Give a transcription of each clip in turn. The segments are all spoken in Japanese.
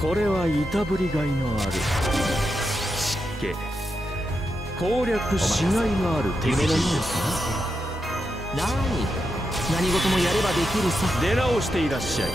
これはいたぶりがいのある。湿気。攻略しがいのある敵ですな？何事もやればできるさ。出直していらっしゃい。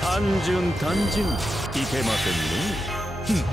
単純単純。いけませんね。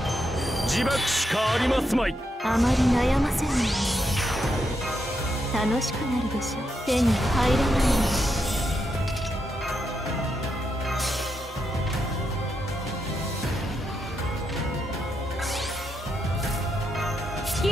自爆しかありますまい。あまり悩ませない楽しくなるでしょ。手に入らない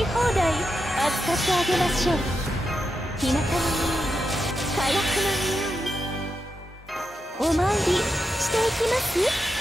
放題扱ってあげましょう日向の匂い火薬の匂いお参りしていきます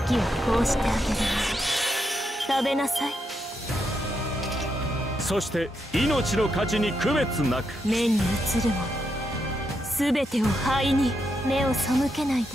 式をこうしてあげる食べなさいそして命の価値に区別なく目に映るも全てを灰に目を背けないで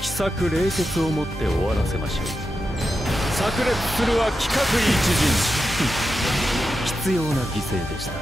奇策冷徹をもって終わらせましょう炸裂するは規格一陣地必要な犠牲でした。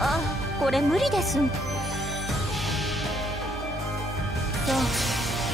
あこれ無理です。そ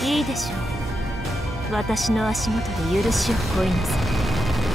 ういいでしょう。私の足元で許しを乞いなさ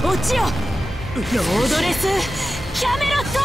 い。落ちよ。ロードレスキャメロット。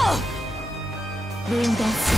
分断す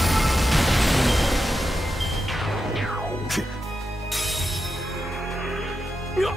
るやっ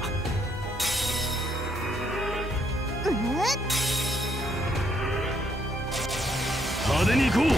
派手に行こう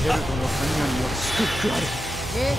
ヘルドの三男の祝福あれ。え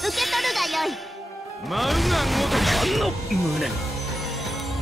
受け取るがよいマウガンごとかの胸こ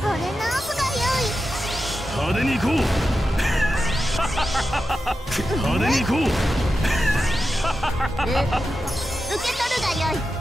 れのオフがよい派手に行こう派手に行こう受け取るがよい。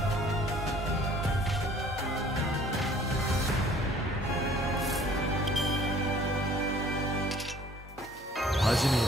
始めよう。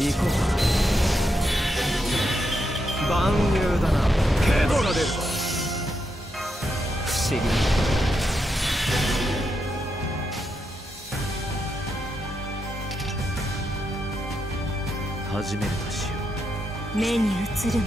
行こうか。万有だな。けどが出る不思議。始めるとしよ目に映るも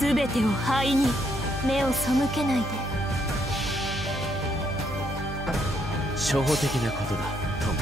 全てを灰に目を背けないで初歩的なことだトム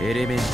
エレメンタリー。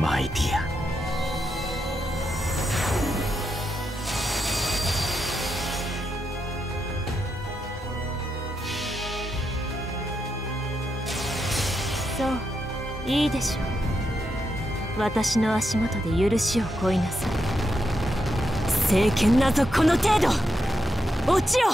マイディア。そういいでしょう。私の足元で許しをこいなさい。聖剣なぞこの程度。落ちろ。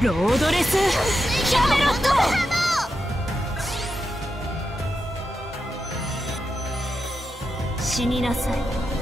ロードレス。キャメロット。死になさい。